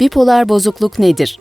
Bipolar bozukluk nedir?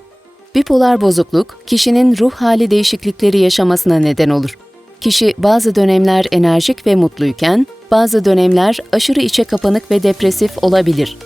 Bipolar bozukluk, kişinin ruh hali değişiklikleri yaşamasına neden olur. Kişi bazı dönemler enerjik ve mutluyken, bazı dönemler aşırı içe kapanık ve depresif olabilir.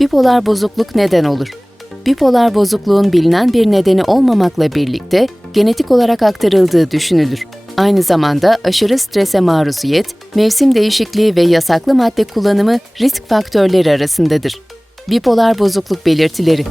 Bipolar bozukluk neden olur? Bipolar bozukluğun bilinen bir nedeni olmamakla birlikte genetik olarak aktarıldığı düşünülür. Aynı zamanda aşırı strese maruziyet, mevsim değişikliği ve yasaklı madde kullanımı risk faktörleri arasındadır. Bipolar bozukluk belirtileri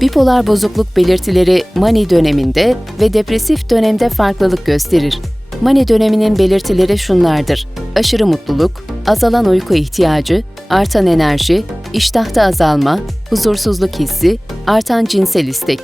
Bipolar bozukluk belirtileri mani döneminde ve depresif dönemde farklılık gösterir. Mani döneminin belirtileri şunlardır. Aşırı mutluluk, azalan uyku ihtiyacı, artan enerji, iştahta azalma, huzursuzluk hissi, artan cinsel istek.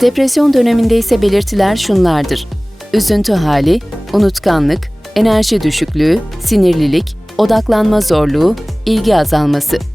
Depresyon döneminde ise belirtiler şunlardır. Üzüntü hali, unutkanlık, enerji düşüklüğü, sinirlilik, odaklanma zorluğu, ilgi azalması.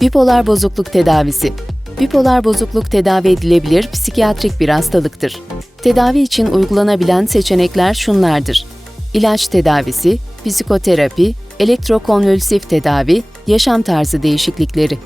Bipolar bozukluk tedavisi. Bipolar bozukluk tedavi edilebilir psikiyatrik bir hastalıktır. Tedavi için uygulanabilen seçenekler şunlardır. İlaç tedavisi, psikoterapi, elektrokonvülsif tedavi, yaşam tarzı değişiklikleri.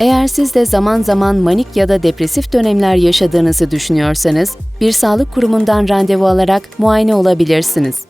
Eğer siz de zaman zaman manik ya da depresif dönemler yaşadığınızı düşünüyorsanız, bir sağlık kurumundan randevu alarak muayene olabilirsiniz.